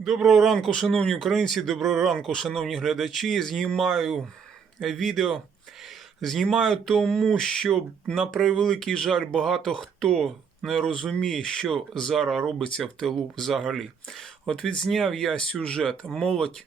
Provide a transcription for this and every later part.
Доброго ранку, шановні українці, доброго ранку, шановні глядачі. Знімаю відео. Знімаю тому, що, на превеликий жаль, багато хто не розуміє, що зараз робиться в тилу взагалі. От відзняв я сюжет Молодь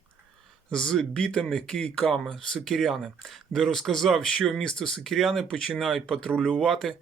з бітами кийками Сокиряни, де розказав, що місто Сокиряни починають патрулювати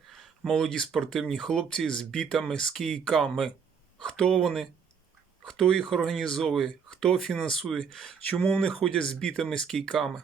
молоді спортивні хлопці з бітами з кийками. Хто вони? Хто їх організовує, хто фінансує, чому вони ходять з бітами з кійками.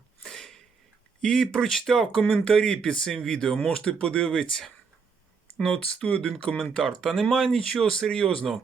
І прочитав коментарі під цим відео, можете подивитися. Ну, стою один коментар. Та немає нічого серйозного.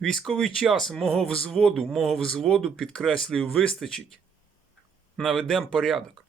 Військовий час мого взводу, мого взводу, підкреслюю, вистачить. Наведемо порядок.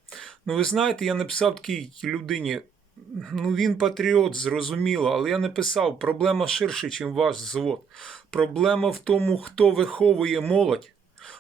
Ну, ви знаєте, я написав такій людині. Ну, він патріот, зрозуміло, але я не писав, проблема ширше, ніж ваш взвод. Проблема в тому, хто виховує молодь.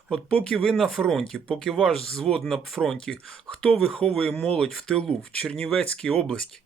От поки ви на фронті, поки ваш взвод на фронті, хто виховує молодь в тилу, в Чернівецькій області?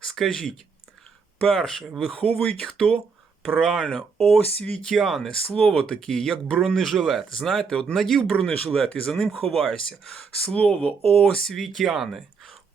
Скажіть, перше, виховують хто? Правильно, освітяни. Слово таке, як бронежилет. Знаєте, от надів бронежилет і за ним ховаєшся. Слово освітяни.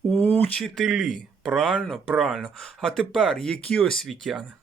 Учителі. Правильно, правильно. А тепер які освітяни?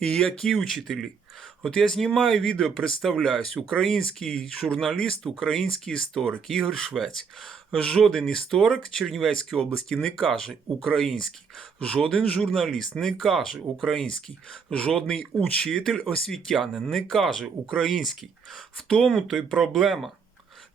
І які учителі? От я знімаю відео, представляюсь, український журналіст, український історик Ігор Швець. Жоден історик Чернівецької області не каже український, жоден журналіст не каже український, жодний учитель освітянин не каже український. В тому то й проблема.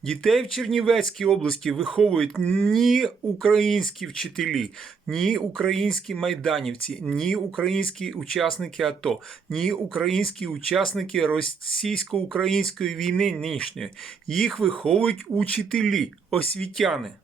Дітей в Чернівецькій області виховують ні українські вчителі, ні українські майданівці, ні українські учасники АТО, ні українські учасники російсько-української війни нинішньої. Їх виховують учителі, освітяни,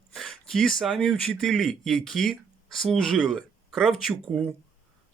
ті самі учителі, які служили Кравчуку,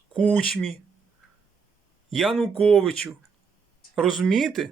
Кучмі, Януковичу. Розумієте?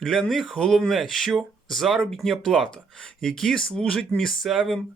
Для них головне, що заробітня плата, які служать місцевим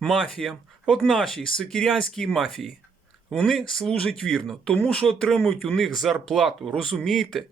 мафіям, от нашій сокірянській мафії. Вони служать вірно, тому що отримують у них зарплату, розумієте?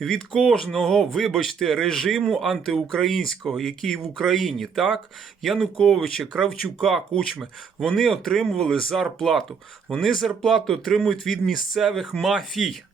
Від кожного, вибачте, режиму антиукраїнського, який в Україні, так, Януковича, Кравчука, Кучми, вони отримували зарплату. Вони зарплату отримують від місцевих мафій,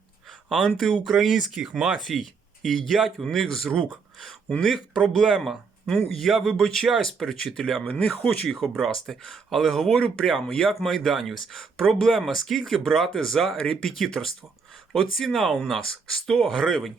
антиукраїнських мафій. І їдять у них з рук. У них проблема. Ну, я вибачаюсь перед вчителями, не хочу їх обрасти, але говорю прямо, як майданівець. Проблема, скільки брати за репетиторство. От ціна у нас 100 гривень.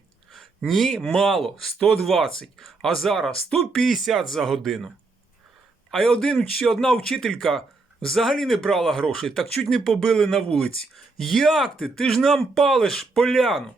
Ні, мало, 120, а зараз 150 за годину. А й один чи одна вчителька взагалі не брала грошей, так чуть не побили на вулиці. Як ти? Ти ж нам палиш поляну.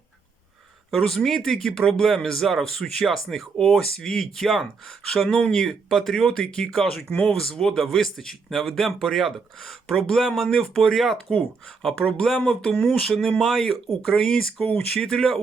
Розумієте, які проблеми зараз сучасних освітян? Шановні патріоти, які кажуть, мов звода вистачить, наведемо порядок. Проблема не в порядку, а проблема в тому, що немає українського учителя,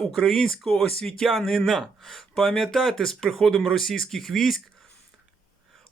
українського освітянина. Пам'ятаєте, з приходом російських військ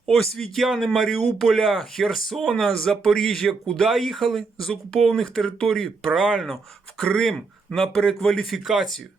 освітяни Маріуполя, Херсона, Запоріжжя куди їхали з окупованих територій? Правильно, в Крим на перекваліфікацію.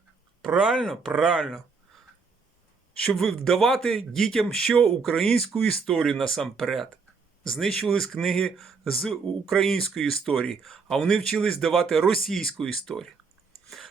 Правильно? Правильно. Щоб давати дітям що українську історію насамперед. Знищували з книги з української історії, а вони вчились давати російську історію.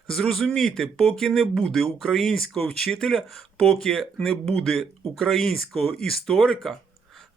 Зрозумійте, поки не буде українського вчителя, поки не буде українського історика,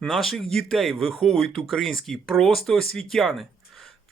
наших дітей виховують українські просто освітяни,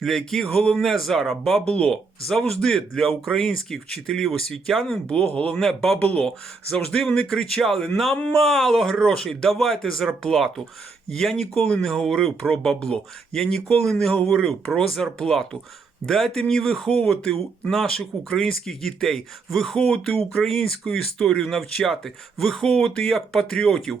для яких головне зараз бабло. Завжди для українських вчителів освітянин було головне бабло. Завжди вони кричали: нам мало грошей, давайте зарплату. Я ніколи не говорив про бабло. Я ніколи не говорив про зарплату. Дайте мені виховувати наших українських дітей, виховувати українську історію, навчати, виховувати як патріотів.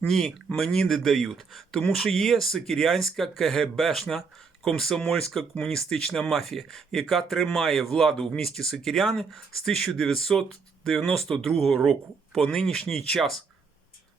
Ні, мені не дають. Тому що є сикірянська КГБшна комсомольська комуністична мафія, яка тримає владу в місті Сокіряни з 1992 року по нинішній час.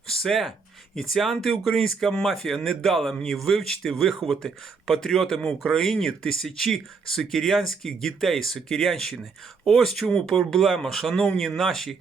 Все. І ця антиукраїнська мафія не дала мені вивчити, виховати патріотами України тисячі сокірянських дітей, Сокірянщини. Ось чому проблема, шановні наші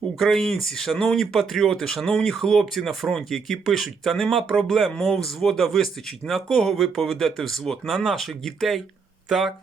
українці, шановні патріоти, шановні хлопці на фронті, які пишуть, та нема проблем, мого взвода вистачить. На кого ви поведете взвод? На наших дітей? Так?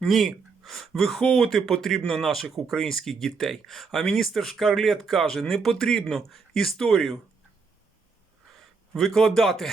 Ні. Виховувати потрібно наших українських дітей. А міністр Шкарлет каже, не потрібно історію викладати.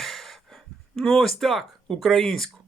Ну, ось так, українську.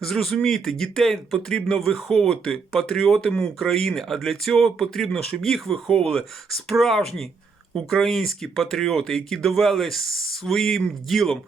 Зрозумійте, дітей потрібно виховувати патріотами України, а для цього потрібно, щоб їх виховували справжні українські патріоти, які довели своїм ділом,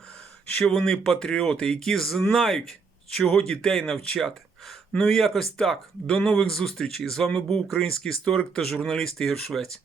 що вони патріоти, які знають, чого дітей навчати. Ну і якось так. До нових зустрічей. З вами був український історик та журналіст Ігор Швець.